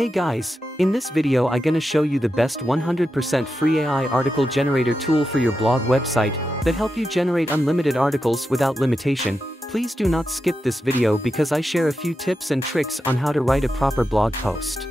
Hey guys, in this video I gonna show you the best 100% free AI article generator tool for your blog website that help you generate unlimited articles without limitation. Please do not skip this video because I share a few tips and tricks on how to write a proper blog post.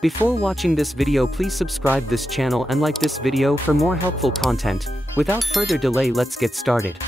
Before watching this video please subscribe this channel and like this video for more helpful content. Without further delay let's get started.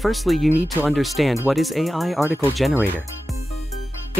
Firstly you need to understand what is AI article generator.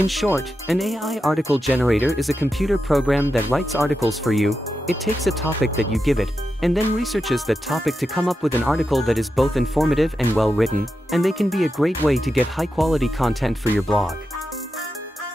In short, an AI article generator is a computer program that writes articles for you, it takes a topic that you give it, and then researches that topic to come up with an article that is both informative and well written, and they can be a great way to get high quality content for your blog.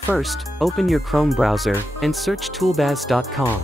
First, open your Chrome browser, and search toolbaz.com.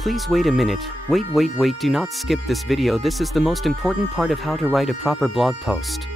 Please wait a minute, wait wait wait do not skip this video this is the most important part of how to write a proper blog post.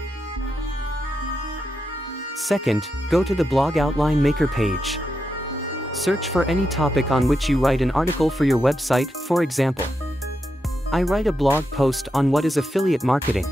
Second, go to the blog outline maker page. Search for any topic on which you write an article for your website, for example. I write a blog post on what is affiliate marketing.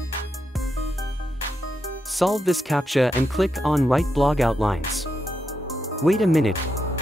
Solve this CAPTCHA and click on Write Blog Outlines. Wait a minute.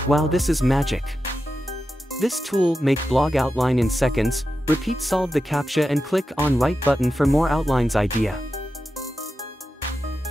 Wow this is magic. This tool make blog outline in seconds, repeat solve the CAPTCHA and click on Write button for more outlines idea.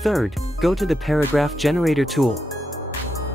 Third, go to the paragraph generator tool.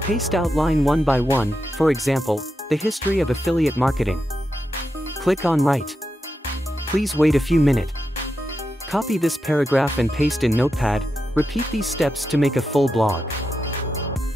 Paste outline one by one, for example, the history of affiliate marketing. Click on write. Please wait a few minutes. Copy this paragraph and paste in Notepad, repeat these steps to make a full blog.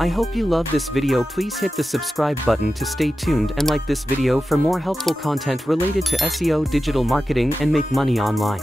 I hope you love this video please hit the subscribe button to stay tuned and like this video for more helpful content related to SEO digital marketing and make money online.